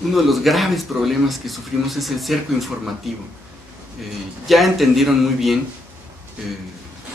uno de los graves problemas que sufrimos es el cerco informativo. Eh, ya entendieron muy bien eh,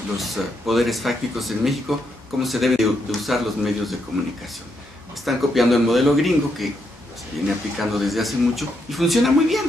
los eh, poderes fácticos en México cómo se deben de, usar los medios de comunicación. Están copiando el modelo gringo que se viene aplicando desde hace mucho y funciona muy bien,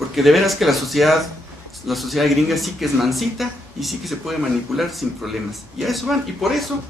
porque de veras que la sociedad, la sociedad gringa sí que es mansita y sí que se puede manipular sin problemas. Y a eso van, y por eso,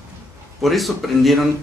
por eso prendieron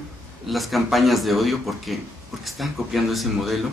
las campañas de odio, porque, porque están copiando ese modelo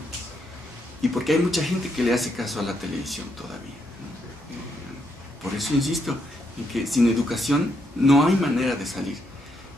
y porque hay mucha gente que le hace caso a la televisión todavía. Eh, por eso insisto en que sin educación no hay manera de salir.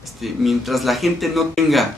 Este, mientras la gente no tenga,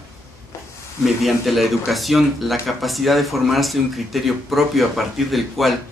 mediante la educación, la capacidad de formarse un criterio propio a partir del cual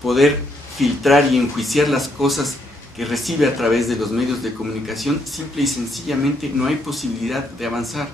poder filtrar y enjuiciar las cosas que recibe a través de los medios de comunicación, simple y sencillamente no hay posibilidad de avanzar.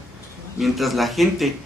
Mientras la gente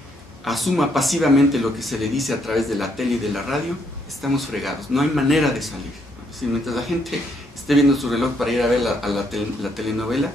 asuma pasivamente lo que se le dice a través de la tele y de la radio, estamos fregados, no hay manera de salir. mientras la gente esté viendo su reloj para ir a ver la, telenovela,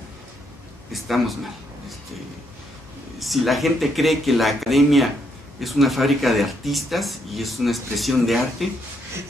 estamos mal. Este, si la gente cree que la academia es una fábrica de artistas y es una expresión de arte,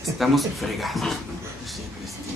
estamos fregados. Este,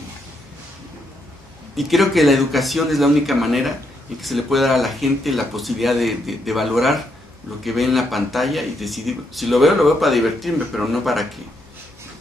y creo que la educación es la única manera en que se le puede dar a la gente la posibilidad de valorar lo que ve en la pantalla y decidir, si lo veo, lo veo para divertirme, pero no para que,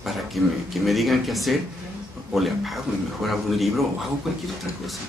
para que me, que me digan qué hacer, o le apago y mejor abro un libro o hago cualquier otra cosa.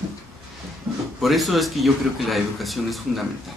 Por eso es que yo creo que la educación es fundamental.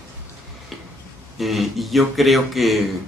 Eh, y yo creo que eh,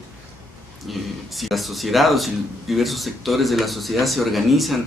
si la sociedad o si diversos sectores de la sociedad se organizan eh,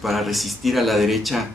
para resistir a la derecha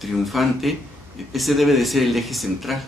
triunfante, ese debe de ser el eje central.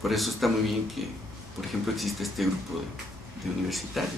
Por eso está muy bien que, por ejemplo, existe este grupo de, universitarios.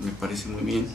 me parece muy bien.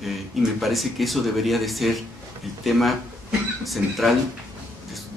Eh, y me parece que eso debería de ser el tema central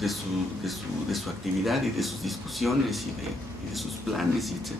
de, su, actividad y de sus discusiones y de, sus planes, etc.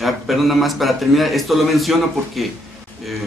Ah, perdón, nada más para terminar, esto lo menciono porque eh,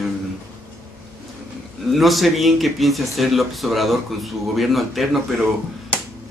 no sé bien qué piense hacer López Obrador con su gobierno alterno, pero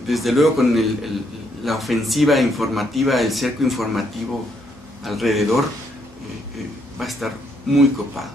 desde luego con el la ofensiva informativa, el cerco informativo alrededor eh, eh, va a estar muy copado.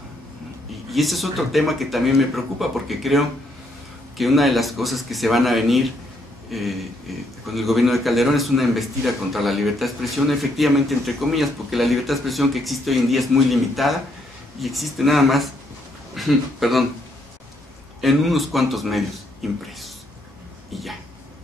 Y, ese es otro tema que también me preocupa porque creo que una de las cosas que se van a venir eh, con el gobierno de Calderón es una embestida contra la libertad de expresión, efectivamente entre comillas, porque la libertad de expresión que existe hoy en día es muy limitada y existe nada más, perdón, en unos cuantos medios impresos y ya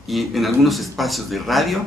y en algunos espacios de radio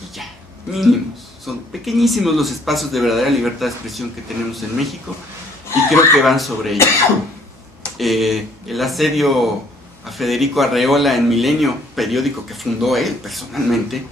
y ya, mínimos. Son pequeñísimos los espacios de verdadera libertad de expresión que tenemos en México y creo que van sobre ellos. Eh, el asedio a Federico Arreola en Milenio, periódico que fundó él personalmente,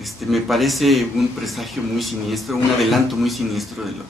este, me parece un presagio muy siniestro, un adelanto muy siniestro de lo,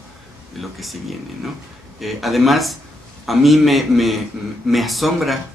de lo que se viene. ¿no? Eh, además, a mí me, me, asombra,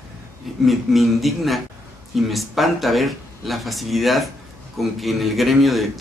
me, indigna y me espanta ver la facilidad con que en el gremio de,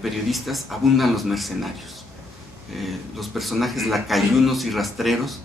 periodistas abundan los mercenarios, eh, los personajes lacayunos y rastreros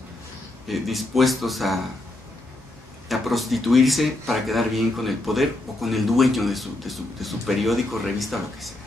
eh, dispuestos a, prostituirse para quedar bien con el poder o con el dueño de su, de su, periódico, revista o lo que sea.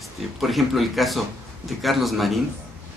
Este, por ejemplo, el caso de Carlos Marín,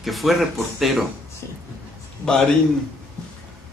que fue reportero. Marín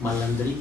Malandrín.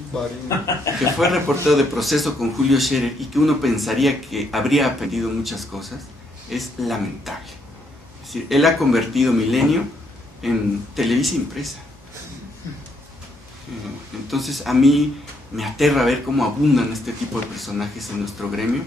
Que fue reportero de proceso con Julio Scherer y que uno pensaría que habría aprendido muchas cosas, es lamentable. Es él ha convertido Milenio en Televisa impresa. Entonces a mí me aterra ver cómo abundan este tipo de personajes en nuestro gremio.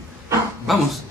Vamos,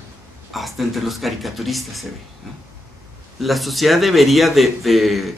hasta entre los caricaturistas se ve. La sociedad debería de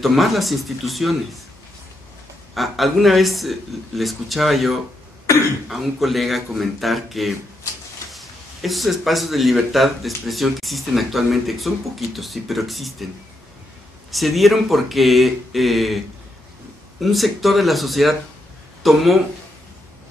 tomar las instituciones alguna vez eh, le escuchaba yo a un colega comentar que esos espacios de libertad de expresión que existen actualmente, son poquitos, sí, pero existen, se dieron porque eh, un sector de la sociedad tomó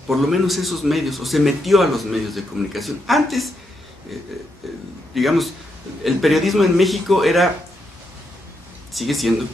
por lo menos esos medios o se metió a los medios de comunicación. Antes, eh, digamos, el periodismo en México era, sigue siendo,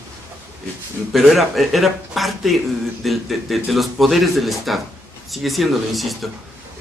pero era, era parte de, los poderes del Estado, sigue siendo, lo insisto,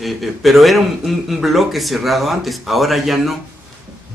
eh, eh, pero era un, bloque cerrado antes, ahora ya no.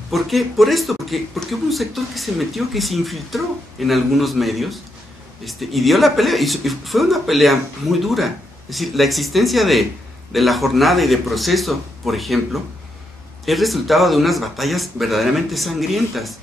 ¿Por qué? Por esto, porque, porque hubo un sector que se metió, que se infiltró en algunos medios este, y dio la pelea. Y fue una pelea muy dura. Es decir, la existencia de la jornada y de proceso, por ejemplo, es resultado de unas batallas verdaderamente sangrientas,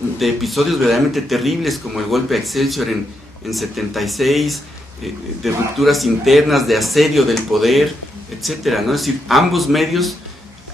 de episodios verdaderamente terribles como el golpe a Excelsior en, en 76, eh, de rupturas internas, de asedio del poder, etcétera, ¿no? Es decir, ambos medios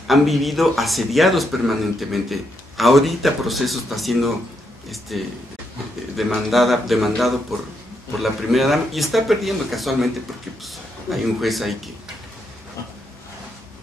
han vivido asediados permanentemente. Ahorita proceso está siendo este, demandada, demandado por, por la primera dama y está perdiendo casualmente porque pues, hay un juez ahí que,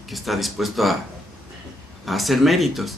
que está dispuesto a, a hacer méritos.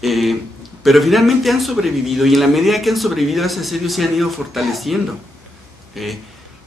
Eh, pero finalmente han sobrevivido y en la medida que han sobrevivido a ese asedio se han ido fortaleciendo. Eh,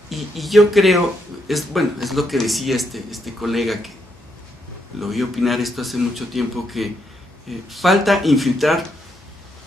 y, yo creo, es, bueno, es lo que decía este, este colega que lo vi opinar esto hace mucho tiempo, que eh, falta infiltrar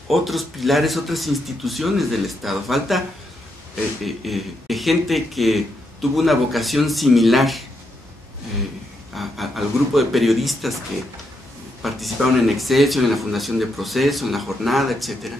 otros pilares, otras instituciones del Estado, falta eh, gente que tuvo una vocación similar al grupo de periodistas que participaron en Excelsior, en la Fundación de Proceso, en la jornada, etcétera,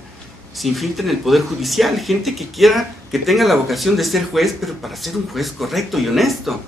se infiltra en el Poder Judicial, gente que quiera, que tenga la vocación de ser juez, pero para ser un juez correcto y honesto,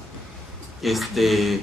este,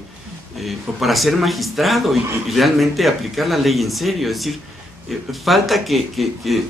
eh, o para ser magistrado y, realmente aplicar la ley en serio, es decir, eh, falta que, que, que,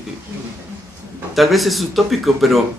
tal vez es utópico, pero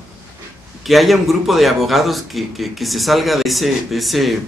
que haya un grupo de abogados que, se salga de ese, de ese eh,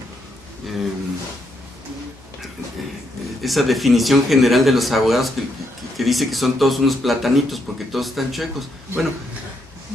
esa definición general de los abogados que, dice que son todos unos platanitos porque todos están chuecos. Bueno,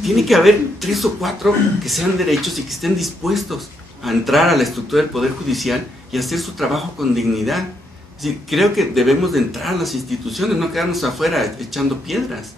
tiene que haber tres o cuatro que sean derechos y que estén dispuestos a entrar a la estructura del Poder Judicial y hacer su trabajo con dignidad. Es decir, creo que debemos de entrar a las instituciones, no quedarnos afuera echando piedras,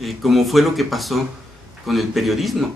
eh, como fue lo que pasó con el periodismo.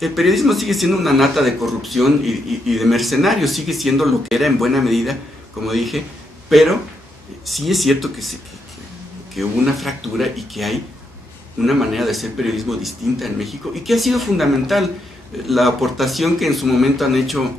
El periodismo sigue siendo una nata de corrupción y, y de mercenarios, sigue siendo lo que era en buena medida, como dije, pero sí es cierto que, se, que, hubo una fractura y que hay una manera de hacer periodismo distinta en México y que ha sido fundamental. La aportación que en su momento han hecho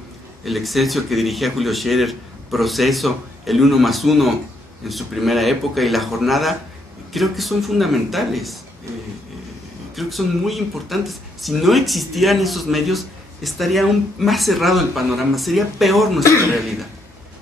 el Excelsior que dirigía Julio Scherer, Proceso, el uno más uno en su primera época y la jornada, creo que son fundamentales, eh, creo que son muy importantes. Si no existieran esos medios, estaría aún más cerrado el panorama, sería peor nuestra realidad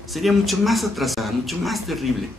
sería mucho más atrasada, mucho más terrible.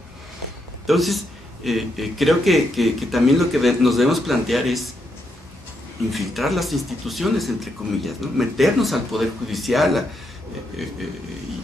Entonces, eh, eh, creo que, también lo que nos debemos plantear es infiltrar las instituciones, entre comillas, ¿no? meternos al Poder Judicial a, eh,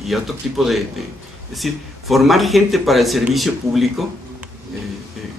y otro tipo de, Es decir, formar gente para el servicio público,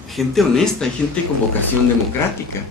gente honesta y gente con vocación democrática.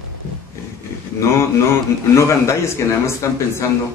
no, no, no gandallas que nada más están pensando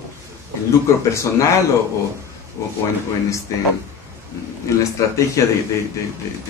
en lucro personal o o, en, este, en la estrategia de,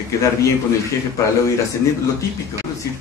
quedar bien con el jefe para luego ir ascendiendo, lo típico, es decir,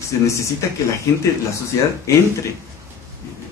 se necesita que la gente, la sociedad entre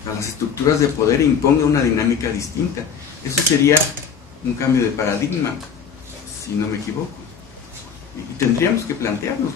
a las estructuras de poder e imponga una dinámica distinta. Eso sería un cambio de paradigma, si no me equivoco. Y tendríamos que plantearnos